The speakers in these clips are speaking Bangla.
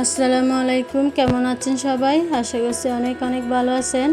আসসালামু আলাইকুম, কেমন আছেন সবাই? আশা করছি অনেক অনেক ভালো আছেন।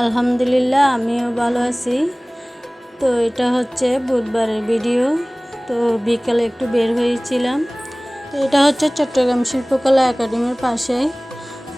আলহামদুলিল্লাহ, আমিও ভালো আছি। তো এটা হচ্ছে বুধবারের ভিডিও। তো বিকালে একটু বের হয়েছিলাম। তো এটা হচ্ছে চট্টগ্রাম শিল্পকলা একাডেমির পাশেই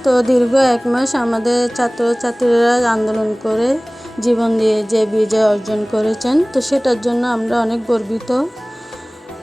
তো দীর্ঘ এক মাস আমাদের ছাত্রছাত্রীরা আন্দোলন করে জীবন দিয়ে যে বিজয় অর্জন করেছেন। তো সেটার জন্য আমরা অনেক গর্বিত।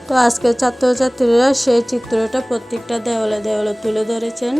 তো আজকে ছাত্রছাত্রীরা সেই চিত্রটা প্রত্যেকটা দেওয়ালে দেওয়ালে তুলে ধরেছেন।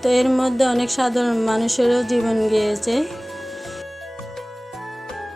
তো এর মধ্যে অনেক সাধারণ মানুষেরও জীবন গিয়েছে।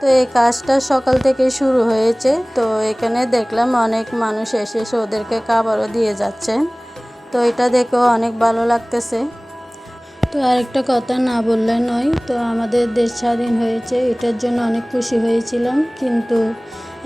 তো এই কাজটা সকাল থেকে শুরু হয়েছে। তো এখানে দেখলাম অনেক মানুষ এসে এসে ওদেরকে খাবারও দিয়ে যাচ্ছেন তো এটা দেখেও অনেক ভালো লাগতেছে। তো আরেকটা কথা না বললে নয়, তো আমাদের দেশ স্বাধীন হয়েছে, এটার জন্য অনেক খুশি হয়েছিলাম। কিন্তু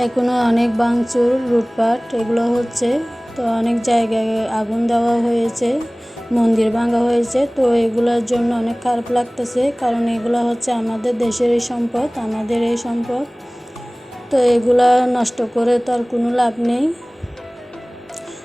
এখনও অনেক ভাঙচুর, লুটপাট, এগুলো হচ্ছে। তো অনেক জায়গায় আগুন দেওয়া হয়েছে, মন্দির ভাঙা হয়েছে। তো এগুলোর জন্য অনেক খারাপ লাগতেছে, কারণ এগুলো হচ্ছে আমাদের দেশের এই সম্পদ, আমাদের এই সম্পদ। তো এগুলা নষ্ট করে তো আর কোনো লাভ নেই।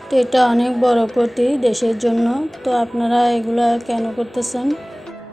তো এটা অনেক বড় ক্ষতি দেশের জন্য। তো আপনারা এগুলা কেন করতেছেন?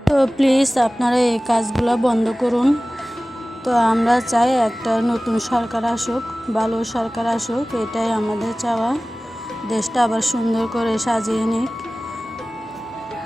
তো প্লিজ আপনারা এই কাজগুলো বন্ধ করুন। তো আমরা চাই একটা নতুন সরকার আসুক, ভালো সরকার আসুক, এটাই আমাদের চাওয়া। দেশটা আবার সুন্দর করে সাজিয়ে নিক।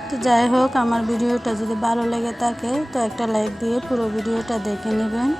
তো যাই হোক, আমার ভিডিওটা যদি ভালো লেগে থাকে, তো একটা লাইক দিয়ে পুরো ভিডিওটা দেখে নেবেন।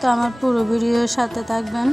তো আমার পুরো ভিডিওর সাথে থাকবেন।